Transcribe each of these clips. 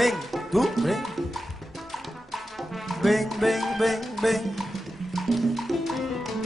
ven, tú, ven. Ven, ven, ven, ven.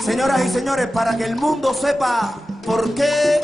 Señoras y señores, para que el mundo sepa por qué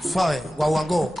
suave, guaguancó.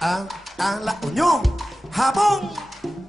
Ah, ah, la unión. Japón.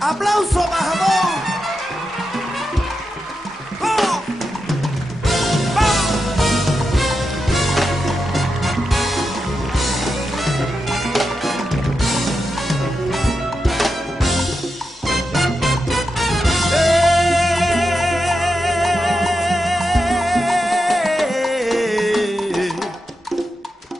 Aplauso para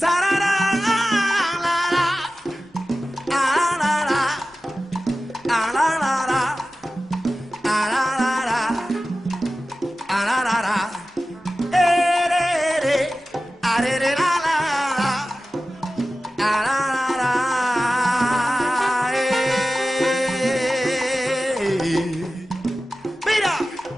Sarará, la,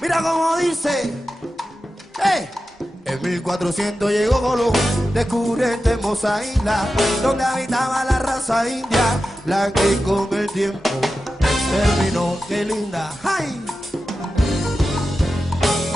Mira cómo dice. Eh. En 1400 llegó Colón, descubre esta hermosa donde habitaba la raza india, la que con el tiempo terminó. Qué linda. ¡Ay!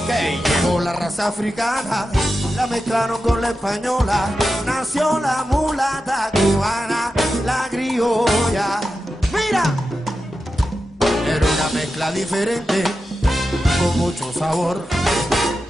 que llegó la raza africana, la mezclaron con la española, nació la mulata cubana, la criolla. Mira, era una mezcla diferente, con mucho sabor,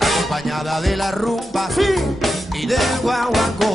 acompañada de la rumba sí, y del guaguancó,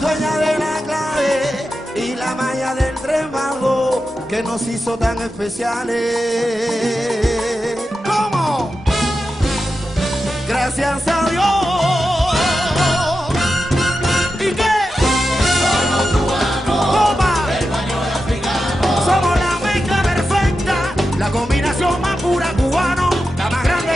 dueña de la clave y la malla del tremando que nos hizo tan especiales. ¿Cómo? Gracias a Dios.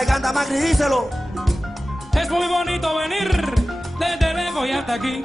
Dale, canta, Macri, díselo. Es muy bonito venir desde lejos y hasta aquí.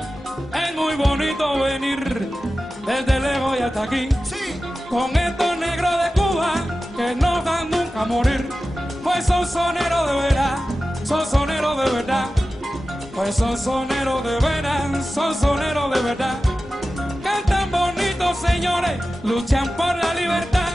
Es muy bonito venir desde lejos y hasta aquí. Sí. Con estos negros de Cuba que nos dan a morir. Pues son soneros de verdad, son soneros de verdad. Pues son soneros de verdad, son soneros de verdad. Cantan bonito, señores, luchan por la libertad.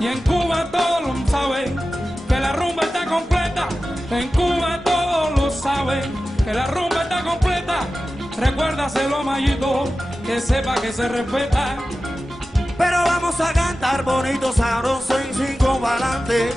Y en Cuba todos lo saben, rumba está completa. En Cuba todos lo saben, que la rumba está completa. Recuérdaselo, Mayito, que sepa que se respeta. Pero vamos a cantar bonito, sabroso y cinco adelante.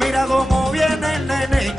Mira cómo viene el nene,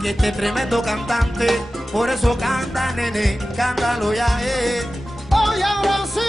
que este tremendo cantante. Por eso canta, nene, cántalo ya, eh. Hoy ahora sí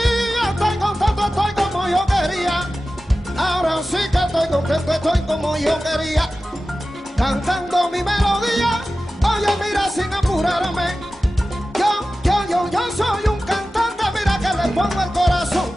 estoy contento, estoy como yo quería. Ahora sí que estoy contento, estoy como yo quería. Cantando mi melodía. Oye, mira sin apurarme. Yo, yo, yo, yo soy un cantante, mira que le pongo el corazón.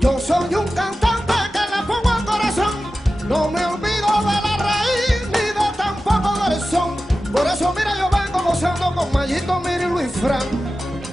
Yo soy un cantante que le pongo el corazón. No me olvido de la raíz ni de tampoco del son. Por eso, mira, yo vengo gozando con Mayito, Miri, Luis Fran.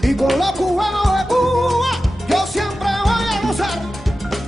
Y con los cubanos de Cuba, yo siempre voy a gozar.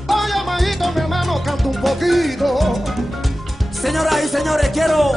Oye, Mayito, mi hermano, canta un poquito. Señores, quiero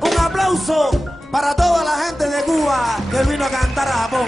un aplauso para toda la gente de Cuba que vino a cantar a Japón.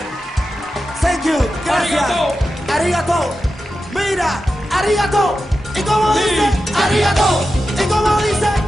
Thank you, gracias. Arigato. Arigato. Mira, arigato. ¿Y cómo dice? Arigato. ¿Y cómo dice?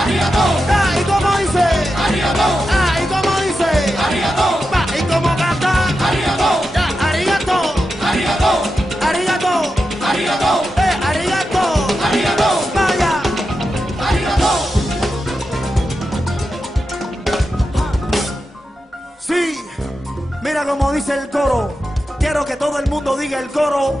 El coro. Quiero que todo el mundo diga el coro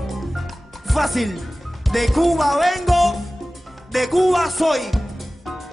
fácil. De Cuba vengo, de Cuba soy.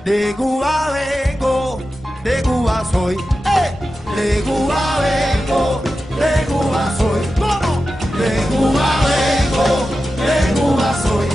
De Cuba vengo, de Cuba soy. ¡Eh! De Cuba vengo, de Cuba soy. De Cuba vengo, de Cuba soy.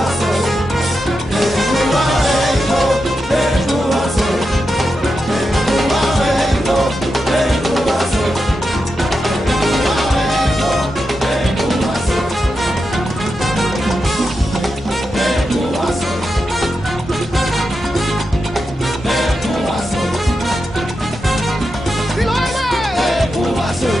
Azul.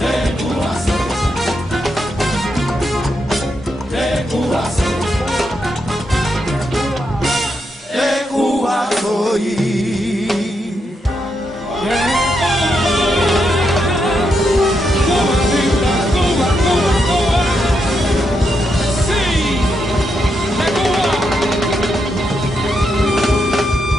Nego Azul. Nego Azul. Nego Azul. Nego Azul.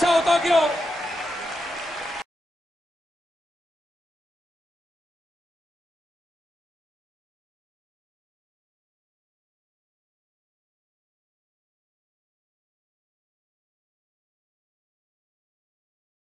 した音明